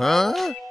嗯。